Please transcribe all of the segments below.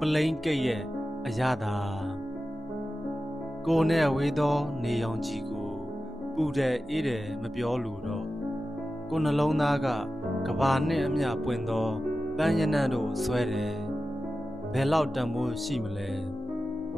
ပလိန်ကိတ်ရဲ့အရသာကိုနဲ့ဝေးသောနေရောင်ကြီးကိုပူတယ်အေးတယ်မပြောလို့တော့ကိုနှလုံးသားကကဘာနဲ့အမျှပွင့်သောပန်းရနံ့တို့ဆွဲတယ်ဘယ်လောက်တန်ဖိုးရှိမလဲ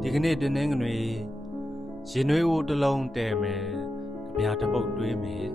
ဒီကနေ့တင်းနှင်းငွေရင်နွေးဦးတစ်လုံးတဲမယ်ကြပြတစ်ပုတ်တွေးမယ်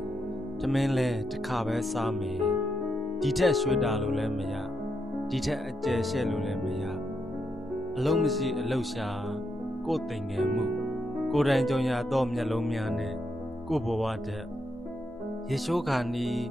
တမင်းလဲတစ်ခါပဲစားမယ်ဒီထက်ရွှေတာလို့လည်းမရဒီထက်အကျယ်ရှက်လို့လည်းမရ အလုံးမရှိအလုရှာ ကိုယ်သိငယ်မှု ကိုယ်တိုင်ကြုံရသောမျက်လုံးများနဲ့ကိုယ်ဘဝတဲ့ရေရှိုးခါနီး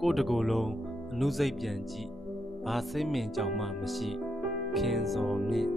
ကိုယ်တကူလုံးအနုစိတ်ပြန်ကြည့်ဘာစိတ်မြင်ကြောင်မှမရှိ ခင်စော်မြင့်